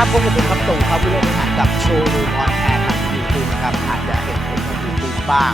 ครับพบกับผมครับตู่ครับวิโรจน์อาหารกับโชว์รูมออนแอร์ทางยูทูบนะครับอาจจะเห็นผมทางยูทูบบ้าง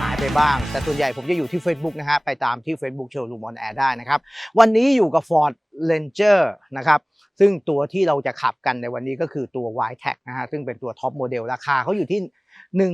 หายไปบ้าง แต่ส่วนใหญ่ผมจะอยู่ที่ Facebook นะฮะไปตามที่ Facebook โชว์รูมออนแอร์ได้นะครับ วันนี้อยู่กับ Ford Ranger นะครับซึ่งตัวที่เราจะขับกันในวันนี้ก็คือตัว y t e c นะฮะซึ่งเป็นตัวท็อปโมเดลราคาเขาอยู่ที่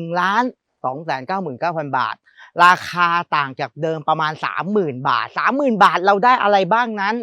1 ล้าน2 9 9 0 0 0 บาท ราคาต่างจากเดิมประมาณ 30,000 บาท 30,000 บาทเราได้อะไรบ้างนั้น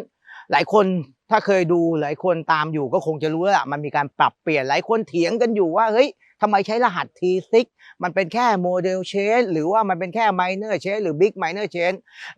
หลายคน ถ้าเคยดูหลายคนตามอยู่ก็คงจะรู้แล้วล่ะมันมีการปรับเปลี่ยนหลายคนเถียงกันอยู่ว่าเฮ้ยทำไมใช้รหัส T6 มันเป็นแค่โมเดลเชนหรือว่ามันเป็นแค่ไมเนอร์เชนหรือบิ๊กไมเนอร์เชน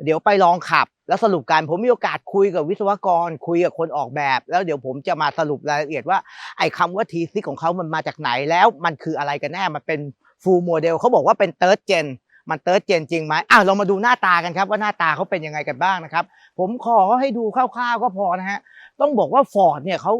เดี๋ยวไปลองขับ แล้วสรุปกันผมมีโอกาสคุยกับวิศวกร คุยกับคนออกแบบ แล้วเดี๋ยวผมจะมาสรุปรายละเอียดว่า ไอ้คำว่า T6 ของเขามันมาจากไหนแล้ว มันคืออะไรกันแน่มันเป็นฟูลโมเดลเขาบอกว่าเป็น third gen มันเติร์ดเจนจริงไหมอ้าวเรามาดูหน้าตากันครับว่าหน้าตาเขาเป็นยังไงกันบ้างนะครับ ผมขอให้ดูคร่าวๆก็พอนะฮะต้องบอกว่า Ford เนี่ยเขา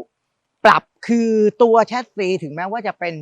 ปรับคือตัวแชสซีถึงแม้ว่าจะเป็น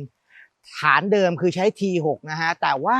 ฐานเดิมคือใช้ T6 นะฮะแต่ว่า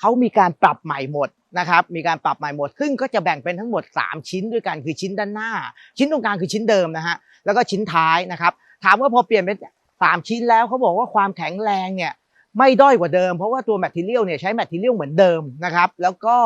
เขามีการปรับใหม่หมดนะครับมีการปรับใหม่หมด ซึ่งก็จะแบ่งเป็นทั้งหมด 3 ชิ้นด้วยกันคือชิ้นด้านหน้า ชิ้นตรงกลางคือชิ้นเดิมนะฮะแล้วก็ชิ้นท้ายนะครับ ถามว่าพอเปลี่ยนเป็น3ชิ้นแล้วเขาบอกว่าความแข็งแรงเนี่ย ไม่ด้อยกว่าเดิม เพราะว่าตัวแมทเทียลเนี่ยใช้แมทเทียลเหมือนเดิมนะครับ แล้วก็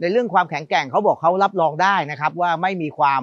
ในเรื่องความแข็งแกร่งเขาบอกเขารับรองได้นะครับ ว่าไม่มีความ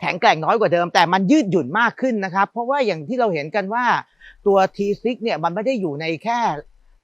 แข็งแกร่งน้อยกว่าเดิม แต่มันยืดหยุ่นมากขึ้นนะครับ เพราะว่าอย่างที่เราเห็นกันว่าตัว T6 เนี่ยมันไม่ได้อยู่ในแค่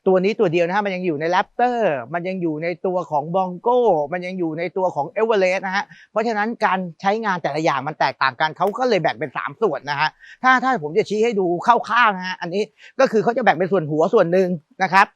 ตัวนี้ตัวเดียวนะฮะมันยังอยู่ใน Raptor มันยังอยู่ในตัวของ Bongo มันยังอยู่ในตัวของ e v e r e s t นะฮะเพราะฉะนั้นการใช้งานแต่ละอย่างมันแตกต่างกันเขาก็เลยแบ่งเป็น 3 ส่วนนะฮะถ้าถ้าผมจะชี้ให้ดูคร่าวๆนะฮะอันนี้ก็คือเขาจะแบ่งเป็นส่วนหัวส่วนหนึ่งนะครับ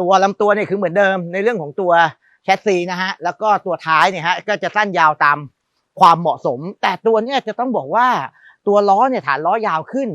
ตัวลำตัวเนี่ยคือเหมือนเดิมในเรื่องของตัวแชสซีนะฮะแล้วก็ตัวท้ายเนี่ยฮะก็จะสั้นยาวตามความเหมาะสม แต่ตัวเนี้ยจะต้องบอกว่าตัวล้อเนี่ยฐานล้อยาวขึ้น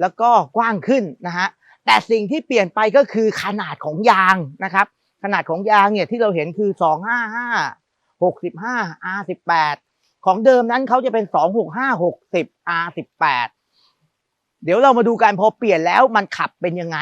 แล้วก็กว้างขึ้นนะฮะ แต่สิ่งที่เปลี่ยนไปก็คือขนาดของยางนะครับ ขนาดของยางเนี่ยที่เราเห็นคือ 255 65 R18 ของเดิมนั้นเขาจะเป็น 265 60 R18 เดี๋ยวเรามาดูกันพอเปลี่ยนแล้วมันขับเป็นยังไง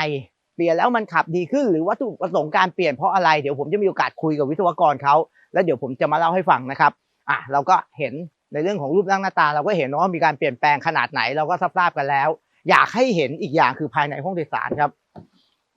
เปลี่ยนแล้วมันขับดีขึ้น หรือวัตถุประสงค์การเปลี่ยนเพราะอะไรเดี๋ยวผมจะมีโอกาสคุยกับวิศวกรเขาแล้วเดี๋ยวผมจะมาเล่าให้ฟังนะครับอะเราก็เห็นในเรื่องของรูปร่างหน้าตา เราก็เห็นว่ามีการเปลี่ยนแปลงขนาดไหนเราก็ทราบกันแล้ว อยากให้เห็นอีกอย่างคือภายในห้องโดยสารครับ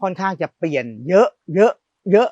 ค่อนข้างจะเปลี่ยนเยอะ เยอะ เยอะ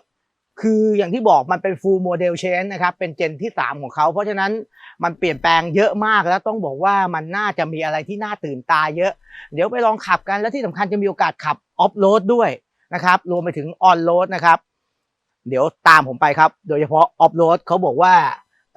คืออย่างที่บอกมันเป็น full model change นะครับ เป็นเจนที่ 3 ของเขา เพราะฉะนั้นมันเปลี่ยนแปลงเยอะมากแล้วต้องบอกว่ามันน่าจะมีอะไรที่น่าตื่นตาเยอะ เดี๋ยวไปลองขับกันแล้วที่สำคัญจะมีโอกาสขับออฟโรดด้วยนะครับ รวมไปถึงออนโรดนะครับ เดี๋ยวตามผมไปครับ โดยเฉพาะออฟโรดเขาบอกว่า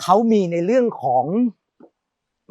เขามีในเรื่องของ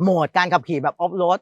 โหมดการขับขี่แบบออฟโรด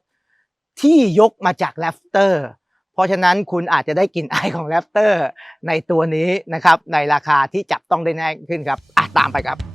ที่ยกมาจากแรปเตอร์เพราะฉะนั้นคุณอาจจะได้กลิ่นอายของแรปเตอร์ในตัวนี้นะครับในราคาที่จับต้องได้แน่ขึ้นครับอะตามไปครับ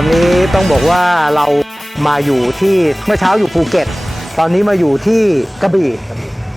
อนนี้ต้องบอกว่าเรามาอยู่ที่เมื่อเช้าอยู่ภูเก็ต ตอนนี้มาอยู่ที่กระบี่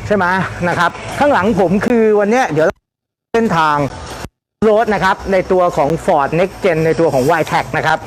ใช่ไหมนะครับ ข้างหลังผมคือวันนี้เดี๋ยวเส้นทางรถนะครับในตัวของ Ford Next Gen ในตัวของ y t e c นะครับ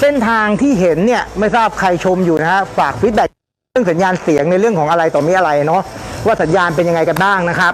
เส้นทางที่เห็นเนี่ยไม่ทราบใครชมอยู่นะฮะฝากฟีดแบ็เรื่องสัญญาณเสียงในเรื่องของอะไรต่อมีอะไรเนาะว่าสัญญาณเป็นยังไงกันบ้างนะครับ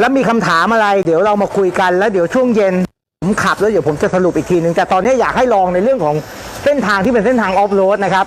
แล้วมีคำถามอะไร เดี๋ยวเรามาคุยกันแล้วเดี๋ยวช่วงเย็น ผมขับแล้วเดี๋ยวผมจะสรุปอีกทีหนึ่งแต่ตอนนี้อยากให้ลองในเรื่องของเส้นทางที่เป็นเส้นทางออฟโรดนะครับ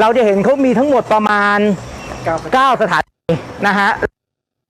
เราจะเห็นเขามีทั้งหมดประมาณ 9 สถานีนะฮะ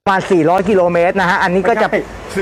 ประมาณ 400 กิโลเมตรนะฮะ อันนี้ก็จะ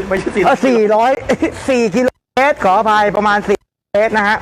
ไม่ใช่สี่เออ400 4กิโลเมตรขออภัยประมาณ4เมตรนะฮะ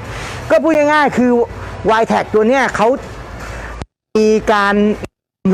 ก็พูดง่ายๆคือ y t a g ตัวเนี้ยเขามีการ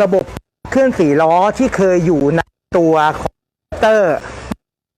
ระบบเคลื่อนสี่ล้อที่เคยอยู่ในตัวของเตอร์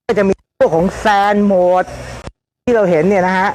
ก็จะมีพวกของแซนโหมด ที่เราเห็นเนี่ยนะฮะ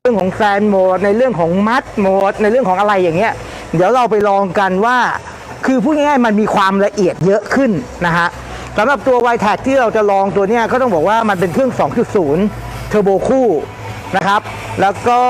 เรื่องของแซนโหมดในเรื่องของมัดโหมดในเรื่องของอะไรอย่างเงี้ยเดี๋ยวเราไปลองกันว่า คือพูดง่ายๆมันมีความละเอียดเยอะขึ้นนะฮะสำหรับตัว y t a c ที่เราจะลองตัวเนี้ยก็ต้องบอกว่ามันเป็นเครื่อง 2.0 เทอร์โบคู่นะครับ แล้วก็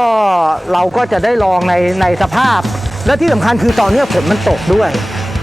เราก็จะได้ลองในในสภาพ และที่สำคัญคือตอนนี้ฝนมันตกด้วย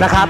นะครับ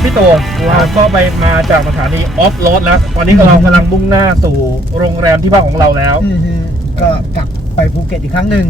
ครับพี่โตอ่าก็ไปมาจากสถานีออฟโรดแล้วตอนนี้เรากำลังมุ่งหน้าสู่โรงแรมที่พักของเราแล้วอือฮึก็กลับไปภูเก็ตอีกครั้งหนึ่ง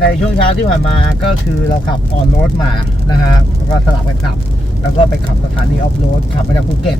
ในช่วงเช้าที่ผ่านมาก็คือเราขับออนโรดมานะฮะแล้วก็สลับกันขับ แล้วก็ไปขับสถานีออฟโรดขับมาจากภูเก็ต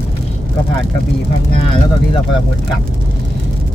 ก็ผ่านกระบี่พังงาแล้วตอนนี้เรากำลังวนกลับ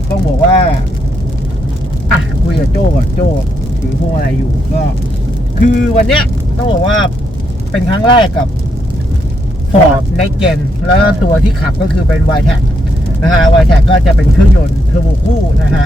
ต้องบอกว่าอะคุยกับโจ้ก่อนโจ้ถือพวงอะไรอยู่ก็ คือวันเนี้ยต้องบอกว่าเป็นครั้งแรกกับ Ford Next Gen แล้วก็ตัวที่ขับก็คือเป็น y t e c นะฮะ y t e c ก็จะเป็นเครื่องยนต์เทอร์โบคู่นะฮะ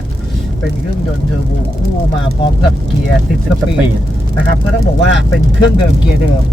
เป็นเครื่องยนต์เทอร์โบคู่มาพร้อมกับเกียร์ 10 สปีดนะครับก็ต้องบอกว่าเป็นเครื่องเดิมเกียร์เดิม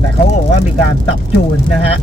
แต่เขาบอกว่ามีการปรับจูนนะฮะ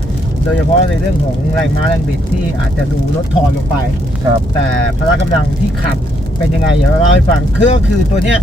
โดยเฉพาะในเรื่องของแรงม้าแรงบิดที่อาจจะดูลดทอนลงไป ครับ แต่พละกำลังที่ขับเป็นยังไง เดี๋ยวเราเล่าให้ฟังเครื่องคือตัวเนี้ย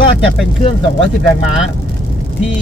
ก็จะเป็นเครื่อง 210 แรงม้า ที่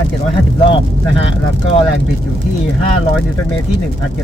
3,750 รอบนะฮะ แล้วก็แรงบิดอยู่ที่ 500 นิวตันเมตรที่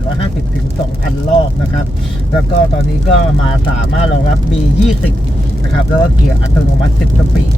1,750 ถึง 2,000 รอบนะครับ แล้วก็ตอนนี้ก็มาสามารถรองรับ B20 นะครับ แล้วก็เกียร์อัตโนมัติ 10 สปีด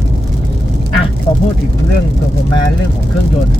อะ พอพูดถึงเรื่องตัวผมมาเรื่องของเครื่องยนต์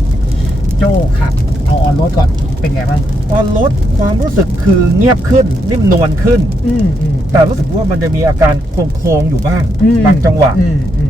โจ้ขับ เอาออนรถก่อน เป็นไงบ้างตอนรถความรู้สึกคือเงียบขึ้น นิ่มนวลขึ้น อืมอืมแต่รู้สึกว่ามันจะมีอาการโครงๆอยู่บ้าง อืม บางจังหวะ อืมอื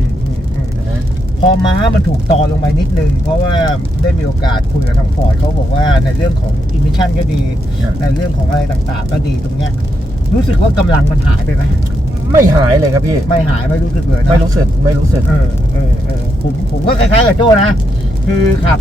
มอืมอืมนะ พอม้ามันถูกตอนลงไปนิดนึง เพราะว่าได้มีโอกาสคุยกับทางฟอร์ดเขาบอกว่าในเรื่องของอิมิชันก็ดี ในเรื่องของอะไรต่างๆ ก็ดีตรงเนี้ยรู้สึกว่ากำลังมันหายไปไหมไม่หายเลยครับพี่ ไม่หายไม่รู้สึกเลยนะไม่รู้สึกไม่รู้สึกเออเออเออผมผมก็คล้ายๆกับโจ้นะ คือขับ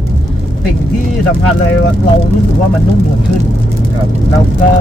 สิ่งที่สำคัญเลยว่าเรารู้สึกว่ามันนุ่มนวลขึ้นครับแล้วก็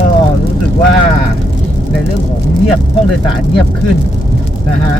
รู้สึกว่าในเรื่องของเงียบห้องโดยสารเงียบขึ้นนะฮะ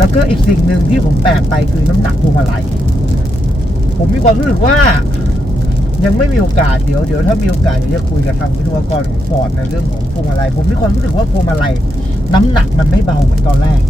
แล้วก็อีกสิ่งหนึ่งที่ผมแปลกไปคือน้ำหนักพวงมาลัยผมมีความรู้สึกว่า ยังไม่มีโอกาสเดี๋ยวเดี๋ยวถ้ามีโอกาสเดี๋ยวจะคุยกับทางวิศวกรของฟอร์ดในเรื่องของพวงมาลัยผมมีความรู้สึกว่าพวงมาลัยน้ำหนักมันไม่เบาเหมือนตอนแรก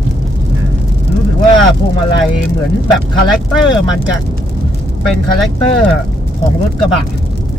รู้สึกว่าพวงมาลัยเหมือนแบบคาแรคเตอร์มันจะเป็นคาแรคเตอร์ของรถกระบะ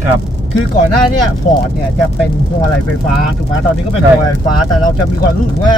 ครับคือก่อนหน้าเนี่ยฟอร์ดเนี่ยจะเป็นพวงมาลัยไฟฟ้าถูกไหมตอนนี้ก็เป็นใช่พวงมาลัยไฟฟ้า แต่เราจะมีความรู้สึกว่า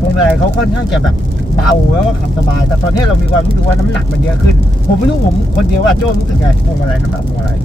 พวงมาลัยเขาค่อนข้างจะแบบ เบาแล้วก็ขับสบาย แต่ตอนนี้เรามีความรู้สึกว่าน้ำหนักมันเยอะขึ้น ผมไม่รู้ผมคนเดียวว่าโจ้รู้สึกไงพวงมาลัยน้ำหนักพวงมาลัย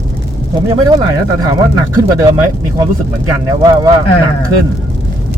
ผมยังไม่เท่าไหร่นะแต่ถามว่าหนักขึ้นกว่าเดิมไหมมีความรู้สึกเหมือนกันนะว่าว่าอ่าหนักขึ้น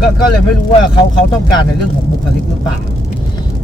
ก็ก็เลยไม่รู้ว่าเขาเขาต้องการในเรื่องของบุคลิกหรือเปล่า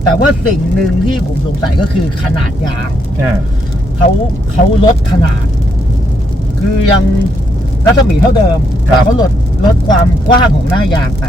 แต่ว่าสิ่งหนึ่งที่ผมสงสัยก็คือขนาดยางอ่าเขาเขาลดขนาด คือยังรัศมีเท่าเดิมครับแต่เขาลดลดความกว้างของหน้ายางไป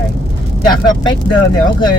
จากสเปคเดิมเนี่ยเขาเคย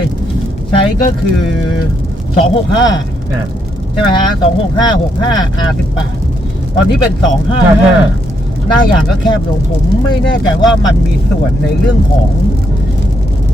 ใช้ก็คือ 265 อ่าใช่ไหมฮะ 265 65 R18 ตอนนี้เป็นใช่ใช่255 หน้ายางก็แคบลงผมไม่แน่ใจว่ามันมีส่วนในเรื่องของ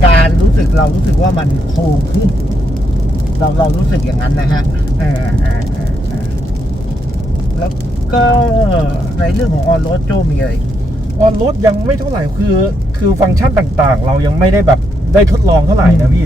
การรู้สึกเรารู้สึกว่ามันโค้งขึ้น เราเรารู้สึกอย่างนั้นนะฮะเออเออเออเออแล้วก็ในเรื่องของออนโรดโจมีอะไรอีกออนรถยังไม่เท่าไหร่คือ คือฟังก์ชันต่างๆ เรายังไม่ได้แบบได้ทดลองเท่าไหร่นะพี่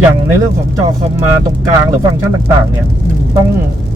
อย่างในเรื่องของจอคอมมานด์ตรงกลางหรือฟังก์ชันต่าง ๆ เนี่ยอืมต้อง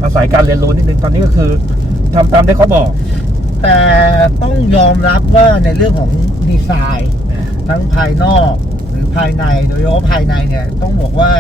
อาศัยการเรียนรู้นิดนึงตอนนี้ก็คือทำตามที่เขาบอก แต่ต้องยอมรับว่าในเรื่องของดีไซน์ทั้งภายนอกหรือภายในโดยเฉพาะภายในเนี่ยต้องบอกว่า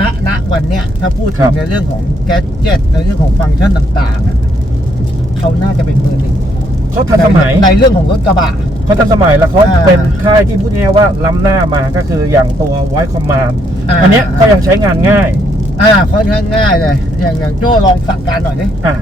ณณวันเนี้ยถ้าพูดครัถึงบในเรื่องของแกจ g e t ในเรื่องของฟังก์ชันต่างๆอะเขาน่าจะเป็นมือหนึ่ง เขาทันสมัยในในเรื่องของรถกระบะเขาทันสมัยแล้วเขาอ่าเป็นค่ายที่พูดง่ายๆว่าล้ำหน้ามาก็คืออย่างตัว Voice Command าอันเนี้ยก็ยังใช้งานง่าย อ่าค่อนข้างง่ายเลยอย่างอย่างโจ้ลองสั่งการหน่อยดิอะ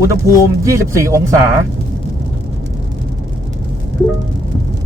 อุณหภูมิ 24 องศา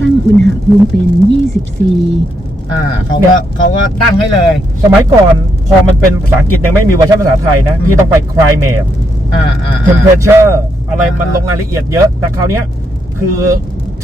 ตั้งอุณหภูมิเป็น 24 อ่าเขาเนี่ก็ยเขาก็ตั้งให้เลย สมัยก่อนพอมันเป็นภาษาอังกฤษยังไม่มีเวอร์ชันภาษาไทยนะอืมพี่ต้องไป climate อ่าอ่า temperature อะไรอ่ามั มันลงรายละเอียดเยอะ แต่คราวเนี้ยคือ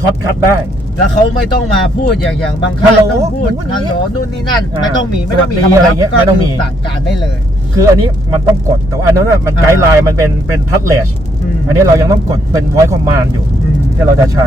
ช็อตคัดได้ แล้วเขาไม่ต้องมาพูดอย่างอย่างบางค่ายฮัลโหลต้องพูดนู่นนี่ฮัลโหลนู่นนี่นั่น อ่าไม่ต้องมีไม่ต้องมีสวัสดีคำอะไรรับเงี้ยก็ไม่ต้องมีคือสั่งการได้เลยคืออันนี้มันต้องกด แต่ว่าอันนั้นนะมันอ่าไกด์ไลน์มันเป็นเป็นทัชเลชมอันนี้เรายังต้องกดเป็น voice command อยู่ อืม ที่เราจะใช้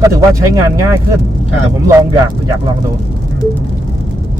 ก็ถือว่าใช้งานง่ายขึ้น ครับ แต่ผมลองอยากอยากลองดูอืม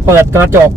เปิดกระจก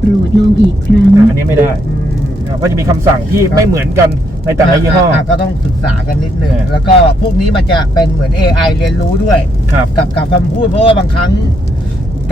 โปรดลองอีกครั้ง อะอันนี้ไม่ได้อืมอะก็จะมีคำสั่งที่ไม่เหมือนกันในแต่ละยี่ห้อะะก็ต้องศึกษากันนิดหนึ่ง เออ แล้วก็พวกนี้มันจะเป็นเหมือน AI เรียนรู้ด้วย ครับ กับกับคำพูดเพราะว่าบางครั้ง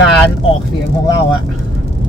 การออกเสียงของเราอะ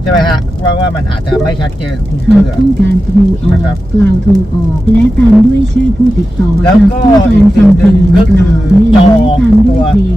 ใช่ไหมฮะว่าว่ามันอาจจะไม่ชัดเจนคุณหากเผื่อต้องการโทรออกนะครับกล่าวโทรออก และตามด้วยชื่อผู้ติดต่อแล้วก็หากต้องการฟังเพลงอีกสิ่งหนึ่งก็คือกล่าวจอและตามด้วยเพลง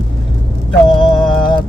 จอ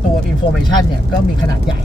ตัว information เนี่ยก็มีขนาดใหญ่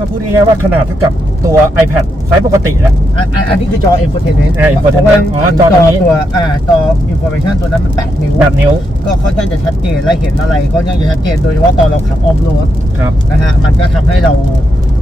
ก็พูดง่ายๆว่าขนาดเท่ากับตัว iPad ไซส์ปกติแหละ อันอันอันนี้คือจอ infotainment อ่า infotainment เพราะว่าอ๋อจอตัวนี้ ตัวอ่าจอ information ตัวนั้นมัน8นิ้ว แบบนิ้วก็ค่อนข้างจะชัดเจนและเห็นอะไรก็ค่อนข้างจะชัดเจนโดยเฉพาะตอนเราขับออฟโรดครับ นะฮะมันก็ทำให้เรา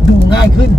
ดูง่ายขึ้น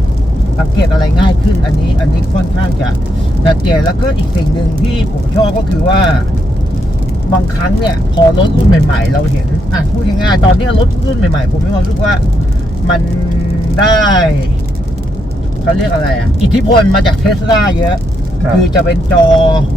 สังเกตอะไรง่ายขึ้น อันนี้อันนี้ค่อนข้างจะชัดเจนแล้วก็อีกสิ่งหนึ่งที่ผมชอบก็คือว่า บางครั้งเนี่ย พอรถรุ่นใหม่ ๆ เราเห็นอะพูดง่ายๆตอนนี้รถรุ่นใหม่ๆ ผมมีความรู้สึกว่า มันได้เขาเรียกอะไรอะ อิทธิพลมาจากเทสลาเยอะ ครับ คือจะเป็นจอ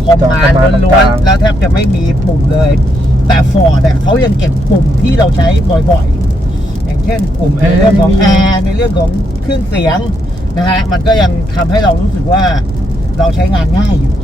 คอมมานด์จอคอมมานด์ตรงล้กวนลาง ๆแล้วแทบจะไม่มีปุ่มเลย แต่ฟอร์ดเนี่ยเขายังเก็บปุ่มที่เราใช้บ่อยๆ อย่างเช่นปุ่มในเรื่องของแอร์ในเรื่องของเครื่องเสียงนะฮะมันก็ยังทำให้เรารู้สึกว่าเราใช้งานง่ายอยู่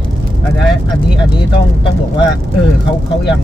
อันนี้อันนี้อันนี้ต้องต้องบอกว่า เออเขาเขายัง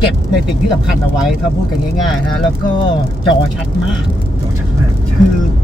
เก็บในสิ่งที่สำคัญเอาไว้ถ้าพูดกันง่ายๆนะแล้วก็จอชัดมาก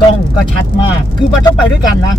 กล้องก็ชัดมาก คือมันต้องไปด้วยกันนะ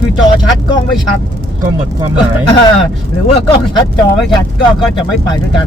คือจอชัดกล้องไม่ชัด ก็หมดความหมาย อ่าหรือว่ากล้องชัดจอไม่ชัดก็ก็จะไม่ไปด้วยกัน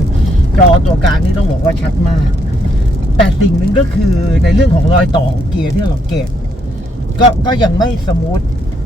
จอตัวกลางนี่ต้องบอกว่าชัดมาก แต่สิ่งหนึ่งก็คือในเรื่องของรอยต่อของเกียร์ที่เราสังเกตก็ก็ยังไม่สมูท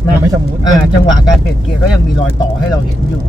นะยังไม่สมูท อ่าจังหวะการเปลี่ยนเกียร์ก็ยังมีรอยต่อให้เราเห็นอยู่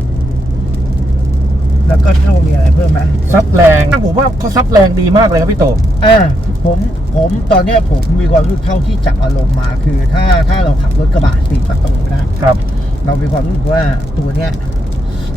แล้วก็โชว์มีอะไรเพิ่มไหมซับแรงผมว่าเขาซับแรงดีมากเลยครับพี่โตอ่าผมผมตอนเนี้ยผมมีความรู้สึกเท่าที่จับอารมณ์มา คือถ้าถ้าเราขับรถกระบะสี่ประตูนะครับ เรามีความรู้สึกว่าตัวเนี้ย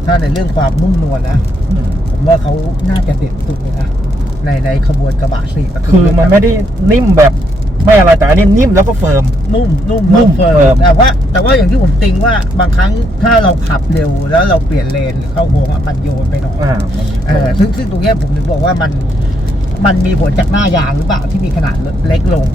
ถ้าในเรื่องความนุ่มนวลนะผมว่าเขาน่าจะเด็ดสุดเลยนะในในขบวนกระบะสี่ประตูคือมันไม่ได้นิ่มแบบ ไม่อะไรแต่อันนี้นิ่มแล้วก็เฟิร์ม นุ่มนุ่มนุ่มเฟิเฟิร์ร์ม มแต่ว่า แต่ว่าอย่างที่ผมติงว่าบางครั้งถ้าเราขับเร็วแล้วเราเปลี่ยนเลนหรือเข้าโค้งอะมันโยนไปหน่อยอ่ามันเออซึ่งซึ่งตรงเนี้ยผมถึงบอกว่ามันมันมีผลจากหน้ายางหรือเปล่าที่มีขนาดเล็กลง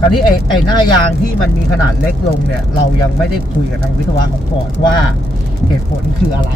คราวนี้ไอ้ไอ้หน้ายางที่มันมีขนาดเล็กลงเนี่ย เรายังไม่ได้คุยกับทางวิศวะของฟอร์ดว่าเหตุผลคืออะไร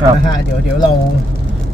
ครับ นะฮะเดี๋ยวเดี๋ยวเรา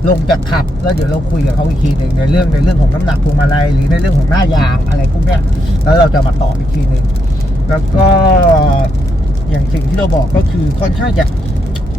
ลงจากขับ แล้วเดี๋ยวเราคุยกับเขาอีกทีหนึ่งในเรื่องในเรื่องของน้ำหนักพวงมาลัยหรือในเรื่องของหน้ายางอะไรพวกเนี้ยแล้วเราจะมาตอบอีกทีหนึ่งแล้วก็อย่างสิ่งที่เราบอกก็คือค่อนข้างจะ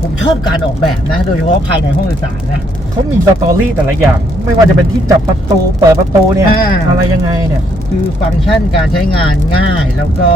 ผมชอบการออกแบบนะ โดยเฉพาะภายในห้องโดยสารนะเขามีสตอรี่แต่ละอย่าง ไม่ว่าจะเป็นที่จับประตูเปิดประตูเนี่ยอ่าอะไรยังไงเนี่ย คือฟังก์ชันการใช้งานง่ายแล้วก็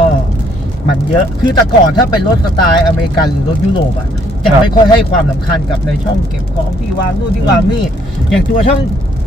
มันเยอะ คือแต่ก่อนถ้าเป็นรถสไตล์อเมริกันหรือรถยุโรปอะจะครับไม่ค่อยให้ความสำคัญกับในช่องเก็บของที่วางนู่นที่วางนี่ อย่างตัวช่อง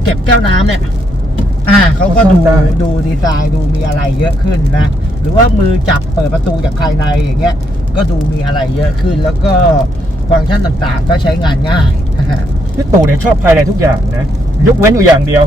เก็บแก้วน้ำเนี่ย อ่าเขาก็ดูเขาซ่อนได้ดูดีไซน์ดูมีอะไรเยอะขึ้นนะ หรือว่ามือจับเปิดประตูจากภายในอย่างเงี้ย ก็ดูมีอะไรเยอะขึ้น แล้วก็ฟังก์ชันต่างๆ ก็ใช้งานง่ายนะฮะพี่ตู่เนี่ยชอบภายในทุกอย่างนะ ยกเว้นอยู่อย่างเดียว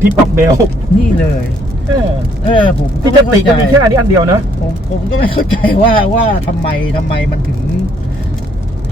ที่ปรับเบลนี่เลย เออเออผมพี่จะติก็มีแค่อันนี้อันเดียวนะ ผมผมก็ไม่เข้าใจว่าว่าทำไมทำไมมันถึง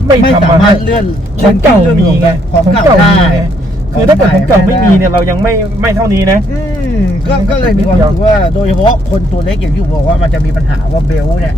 ไม่ไม่ทำสามามาให้ รถเลื่อนของเก่าลื่อนมีไงของของเก่าเก่าได้มีไงคือถ้าเกิดของเก่าไม่มีเนี่ยเรายังไม่ไม่เท่านี้นะ อืมก็ก็เลยมีความรู้สึกว่าโดยเฉพาะคนตัวเล็กอย่างที่ผมบอกว่ามันจะมีปัญหาว่าเบลต์เนี่ย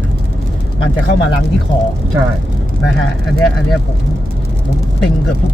มันจะเข้ามาลังที่คอ ใช่ นะฮะ อันเนี้ย อันเนี้ยผม ผมติงเกือบทุก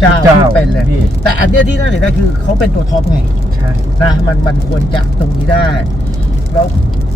เจ้าเจ้าที่เป็นเลยพี่ แต่อันเนี้ยที่น่าเสียดายคือเขาเป็นตัวท็อปไงใช่ นะมันมันควรจะตรงนี้ได้ แล้ว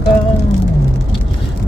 ก็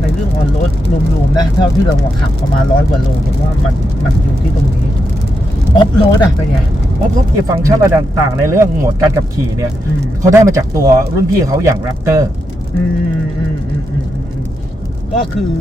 ในเรื่องออนรถรวมๆนะเท่าที่เราขับประมาณร้อยกว่าโลผมว่ามันมันอยู่ที่ตรงนี้ออฟโรดอะเป็นไงเพราะพวกฟังก์ชันอะไรต่างๆ ในเรื่องโหมดการขับขี่เนี่ยอืม เขาได้มาจากตัวรุ่นพี่เขาอย่าง Raptor อืมอืมอืมอืมอืมอืมก็คือ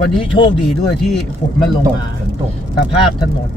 วันนี้โชคดีด้วยที่ฝนมันลงตกมา ฝนตก สภาพถนน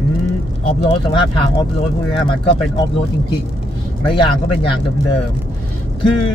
ออฟโรดสภาพทางออฟโรดพวกนี้มันก็เป็นออฟโรดจริงๆและยางก็เป็นยางเดิมๆ คือ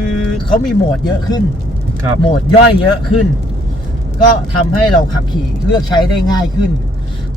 เขามีโหมดเยอะขึ้น ครับ โหมดย่อยเยอะขึ้น ก็ทำให้เราขับขี่เลือกใช้ได้ง่ายขึ้น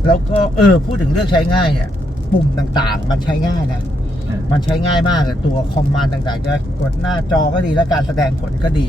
แล้วก็เออพูดถึงเลือกใช้ง่ายเนี่ยปุ่มต่างๆ มันใช้ง่ายนะอืมมันใช้ง่ายมากเลยตัวคอมมานด์ต่างๆจะกดหน้าจอก็ดีและการแสดงผลก็ดี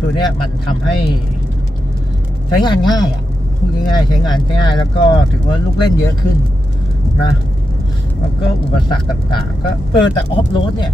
ตัวเนี้ยมันทำให้ใช้งานง่ายอะพูดง่ายๆใช้งานง่ายแล้วก็ถือว่าลูกเล่นเยอะขึ้นนะแล้วก็อุปสรรคต่าง ๆ ก็เออแต่ออฟโรดเนี่ย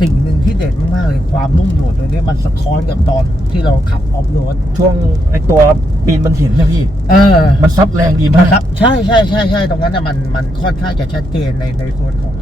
สิ่งหนึ่งที่เด่นมากๆเลยความนุ่มนวลตัวเนี้ยมันสะท้อนกับตอนที่เราขับออฟโรดช่วงไอตัวปีนบนหินนะพี่ เออ มันซับแรงดีมัมานกครับ ใช่ใช่ใช่ใช่ตรงนั้นนะมันมันค่อนข้างจะชัดเจนในในส่วนของ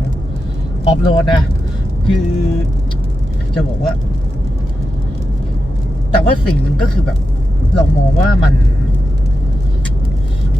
ออฟโรดนะ คือจะบอกว่า แต่ว่าสิ่งหนึ่งก็คือแบบ เรามองว่ามัน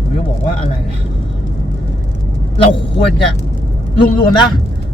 ผมจะบอกว่าอะไรนะเราควรจะรวมๆนะ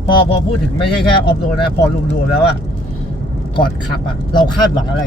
พอพอพูดถึงไม่ใช่แค่ออฟโรดนะ พอรวมๆแล้วอะก่อนขับอะเราคาดหวังอะไร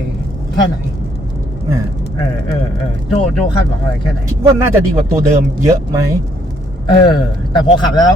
แค่ไหนอ่าเออเออเออโจโจคาดหวังอะไรแค่ไหนคิดว่าน่าจะดีกว่าตัวเดิมเยอะไหมเออ แต่พอขับแล้ว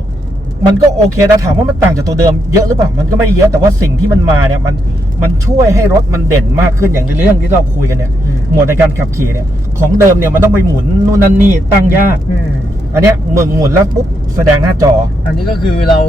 มันก็โอเคแต่ถามว่ามันต่างจากตัวเดิมเยอะหรือเปล่ามันก็ไม่ได้เยอะแต่ว่าสิ่งที่มันมาเนี่ย มันมันช่วยให้รถมันเด่นมากขึ้นอย่างในเรื่องที่เราคุยกันเนี่ย อืมโหมดในการขับขี่เนี่ย ของเดิมเนี่ยมันต้องไปหมุนนู่นนั่นนี่ตั้งยาก อืมอันเนี้ยหมุนหมุนแล้วปุ๊บแสดงหน้าจอ อันนี้ก็คือเรา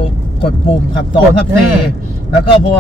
กดปุ่มขับสองกดขับสี่ใช่แล้วก็พอ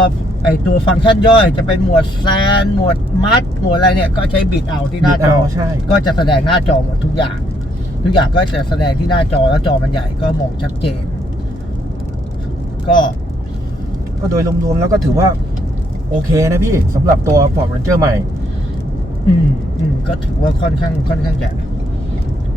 ไอตัวฟังก์ชันย่อยจะเป็นหมวดแซนหมวดมัดหมวดอะไรเนี่ยก็ใช้บิดเอาที่หน้าจอ ใช่ ก็จะแสดงหน้าจอหมดทุกอย่าง ทุกอย่างก็จะแสดงที่หน้าจอแล้วจอมันใหญ่ก็มองชัดเจน ก็ก็โดยรวมๆแล้วก็ถือว่า โอเคนะพี่สำหรับตัว Ford Ranger ใหม่ อืมอืมก็ถือว่าค่อนข้างค่อนข้างจะ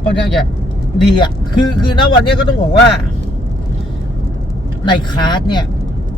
ค่อนข้างจะดีอะ คือคือณวันนี้ก็ต้องบอกว่า ในคาร์ดเนี่ย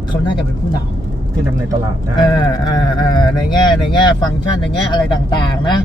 เขาน่าจะเป็นผู้นำที่นำในตลาดนะเออเออเออในแง่ ในแง่ ฟังก์ชันในแง่อะไรต่าง ๆ นะ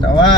แต่ว่า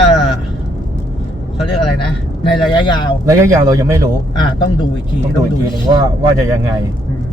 เขาเรียกอะไรนะ ในระยะยาว ระยะยาวเรายังไม่รู้ อ่า ต้องดูอีกที ต้องดูอีกทีหนึงว่าว่าจะยังไงอืม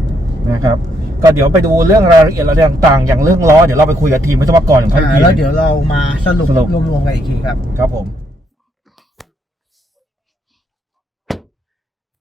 นะครับ ก็เดี๋ยวไปดูเรื่องรายละเอียดอะไรต่างๆ อย่างเรื่องล้อเดี๋ยวเราไปคุยกับทีมวิศวกรของเขาอีกอ่าทีแล้วเดี๋ยวเรามาสรุปสรุปรวมๆกันอีกทีครับ ครับผม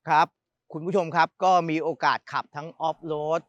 ครับ คุณผู้ชมครับก็มีโอกาสขับทั้งออฟโรด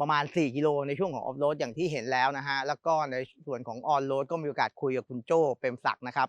ประมาณ 4 กิโลในช่วงของออฟโรดอย่างที่เห็นแล้วนะฮะ แล้วก็ในส่วนของออนโรดก็มีโอกาสคุยกับคุณโจ้เปรมศักดิ์นะครับ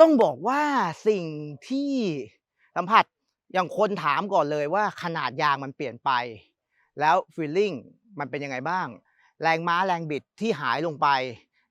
ต้องบอกว่าสิ่งที่สัมผัสอย่างคนถามก่อนเลยว่าขนาดยางมันเปลี่ยนไป แล้วฟีลลิ่งมันเป็นยังไงบ้าง แรงม้าแรงบิดที่หายลงไป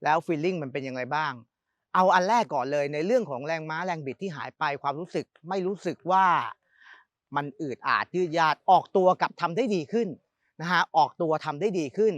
แล้วฟีลลิ่งมันเป็นยังไงบ้าง เอาอันแรกก่อนเลยในเรื่องของแรงม้าแรงบิดที่หายไปความรู้สึกไม่รู้สึกว่ามันอืดอาดยืดยาดออกตัวกับทำได้ดีขึ้นนะฮะออกตัวทำได้ดีขึ้น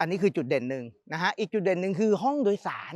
อันนี้คือจุดเด่นหนึ่งนะฮะอีกจุดเด่นหนึ่งคือห้องโดยสาร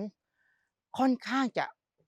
ค่อนข้างจะ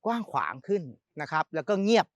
กว้างขวางขึ้นนะครับ แล้วก็เงียบ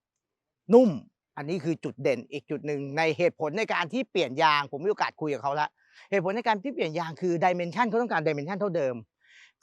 นุ่ม อันนี้คือจุดเด่นอีกจุดหนึ่งในเหตุผลในการที่เปลี่ยนยาง ผมมีโอกาสคุยกับเขาแล้วเหตุผลในการที่เปลี่ยนยางคือดิเมนชันเขาต้องการดิเมนชันเท่าเดิม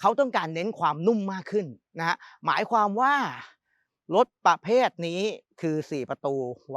เขาต้องการเน้นความนุ่มมากขึ้นนะฮะหมายความว่ารถประเภทนี้คือ 4 ประตู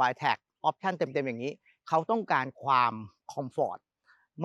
y t a g ออปชันเต็มๆอย่างนี้ เขาต้องการความคอมฟอร์ต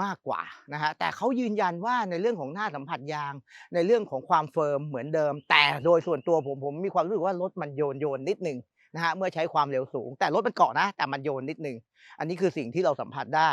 มากกว่านะฮะแต่เขายืนยันว่าในเรื่องของหน้าสัมผัสยาง ในเรื่องของความเฟิร์มเหมือนเดิม แต่โดยส่วนตัวผมผมมีความรู้สึกว่ารถมันโยนโยนนิดหนึ่ง นะฮะเมื่อใช้ความเร็วสูง แต่รถมันเกาะนะ แต่มันโยนนิดนึง อันนี้คือสิ่งที่เราสัมผัสได้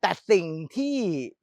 แต่สิ่งที่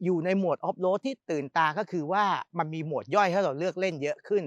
อยู่ในโหมดออฟโรดที่ตื่นตาก็คือว่ามันมีโหมดย่อยให้เราเลือกเล่นเยอะขึ้น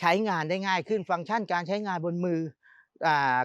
ใช้งานได้ง่ายขึ้นฟังก์ชันการใช้งานบนมือ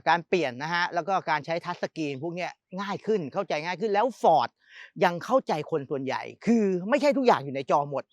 การเปลี่ยนนะฮะแล้วก็การใช้ทัชสกรีนพวกนี้ง่ายขึ้นเข้าใจง่ายขึ้นแล้วฟอร์ดยังเข้าใจคนส่วนใหญ่ คือไม่ใช่ทุกอย่างอยู่ในจอหมด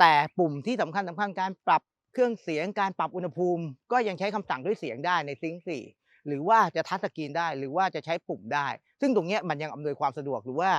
แต่ปุ่มที่สำคัญสำคัญการปรับ เครื่องเสียงการปรับอุณหภูมิ ก็ยังใช้คำสั่งด้วยเสียงได้ในซิงค์สี่หรือว่าจะทัชสกรีนได้หรือว่าจะใช้ปุ่มได้ ซึ่งตรงนี้มันยังอำนวยความสะดวกหรือว่า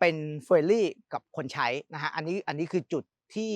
เป็นเฟรนลี่กับคนใช้นะฮะอันนี้อันนี้คือจุดที่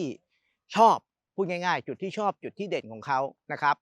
ชอบพูดง่ายๆ จุดที่ชอบจุดที่เด่นของเขานะครับ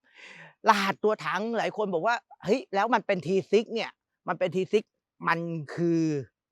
รหัสตัวถังหลายคนบอกว่าเฮ้ยแล้วมันเป็น T6 เนี่ยมันเป็น T6 มันคือ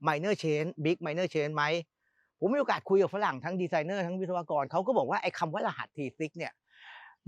minor chain big minor chain ไหมผมมีโอกาสคุยกับฝรั่งทั้งดีไซเนอร์ทั้งวิศวกรเขาก็บอกว่าไอ้คำว่ารหัส T6 เนี่ย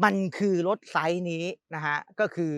มันคือรถไซส์นี้นะฮะก็คือ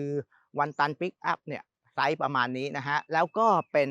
วันตันปิกอัพเนี่ยไซส์ประมาณนี้นะฮะแล้วก็เป็น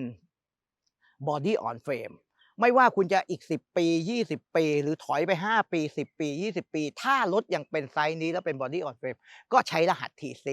body on frame ไม่ว่าคุณจะอีก 10 ปี 20 ปี หรือถอยไป 5 ปี 10 ปี 20 ปี ถ้ารถยังเป็นไซส์นี้แล้วเป็น body on frame ก็ใช้รหัส T6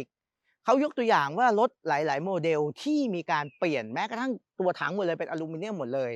เขายกตัวอย่างว่ารถหลาย ๆ โมเดลที่มีการเปลี่ยนแม้กระทั่งตัวถังหมดเลยเป็นอลูมิเนียมหมดเลย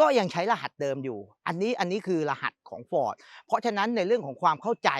ก็ยังใช้รหัสเดิมอยู่ อันนี้อันนี้คือรหัสของ Ford เพราะฉะนั้นในเรื่องของความเข้าใจ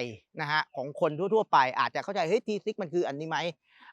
นะฮะของคนทั่วๆไป อาจจะเข้าใจเฮ้ย T6 มันคืออันนี้ไหม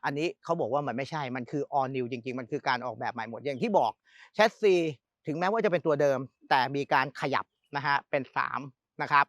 อันนี้เขาบอกว่ามันไม่ใช่ มันคือ all new จริง ๆ มันคือการออกแบบใหม่หมดอย่างที่บอกแชสซีถึงแม้ว่าจะเป็นตัวเดิม แต่มีการขยับนะฮะเป็น 3 นะครับ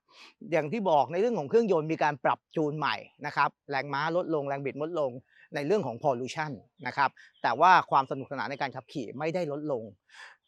อย่างที่บอกในเรื่องของเครื่องยนต์มีการปรับจูนใหม่นะครับ แรงม้าลดลงแรงบิดลดลงในเรื่องของ pollution นะครับ แต่ว่าความสนุกสนานในการขับขี่ไม่ได้ลดลง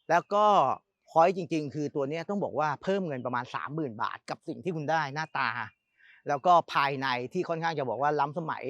แล้วก็ พอยจริง ๆ คือตัวนี้ต้องบอกว่าเพิ่มเงินประมาณ 30,000 บาท กับสิ่งที่คุณได้หน้าตา แล้วก็ภายในที่ค่อนข้างจะบอกว่าล้ำสมัย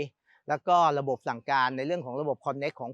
แล้วก็ระบบสั่งการในเรื่องของระบบ Connect ของ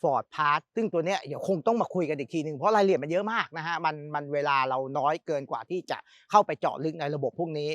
Ford Pass ซึ่งตัวนี้เดี๋ยวคงต้องมาคุยกันอีกทีหนึ่งเพราะรายละเอียดมันเยอะมากนะฮะมันมันเวลาเราน้อยเกินกว่าที่จะเข้าไปเจาะลึกในระบบพวกนี้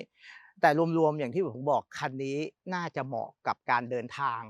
แต่รวมๆอย่างที่ผมบอกคันนี้น่าจะเหมาะกับการเดินทาง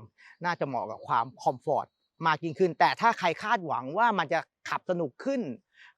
น่าจะเหมาะกับความคอมฟอร์ตมากยิ่งขึ้น แต่ถ้าใครคาดหวังว่ามันจะขับสนุกขึ้น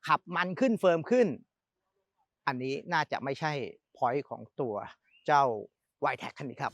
ขับมันขึ้นเฟิร์มขึ้น อันนี้น่าจะไม่ใช่พอยต์ของตัวเจ้า y t แท็คันนี้ครับ